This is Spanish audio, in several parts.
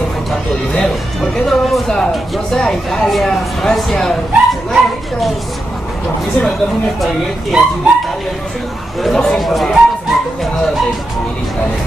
hacer con tanto dinero? ¿Por qué no vamos a, no sé, a Italia, Francia? A mí se me antoja un espagueti así de Italia, no sé. Pero no, por allá no se me toca nada de comida italiana.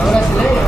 ¿A brasileño?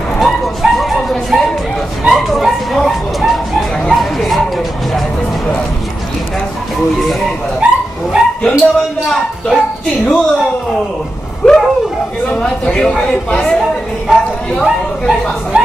¿Qué onda, banda? ¡Estoy chiludo! ¿qué le pasa? ¿Qué le pasa?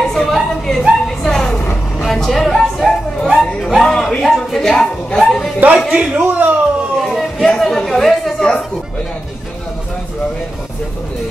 Esos vatos que utilizan ranchero, no sé, güey. No, bicho, qué asco, qué asco. ¡Estoy chiludo! Tienen mierda en la cabeza esos vatos. Oigan. ¿No saben si va a haber conciertos de, de,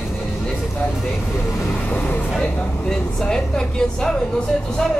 de ese tal de, de, de Saeta? Del Saeta, quién sabe, no sé, tú sabes.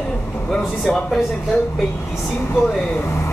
Bueno, sí, se va a presentar el 25 de.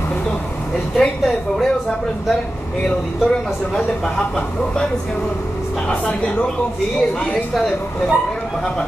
Perdón, el 30 de febrero se va a presentar en el Auditorio Nacional de Pajapa. No mames, cabrón. Está bastante loco. Sí, el 30 de, de febrero en Pajapa.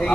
El.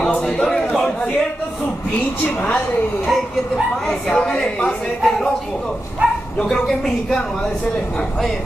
Concierto su pinche madre. ¿qué te pasa? ¿Qué le pasa a este loco? Yo creo que es mexicano, ha de ser este. Oye,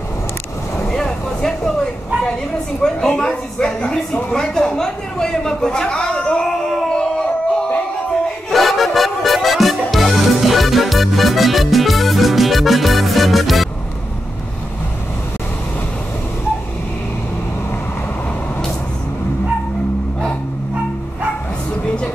mira, concierto, güey, calibre 50. No manches, calibre 50. No manches, güey, en Mapochaca.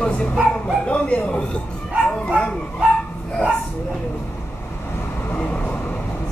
Concierto con balón, viejo. No mames.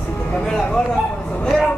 Si te cambio la gorra por el sombrero,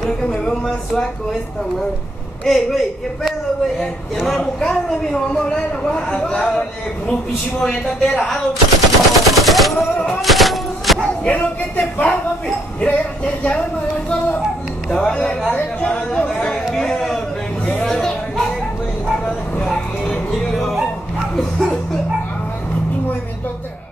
creo que me veo más suaco esta madre. Ey, güey, ¿qué pedo, güey? Ya, ya no es buscarme, mijo. Vamos a hablar de la Ah, claro, un pinche movimiento alterado. ¿Qué es lo que te pasa, papi? Mira, ya, ya, ya